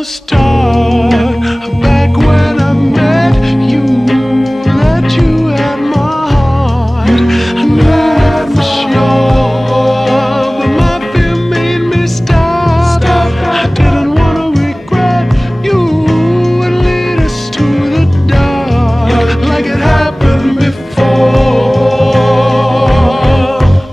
a star back when I met you.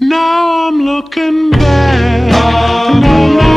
Now I'm looking back. Oh.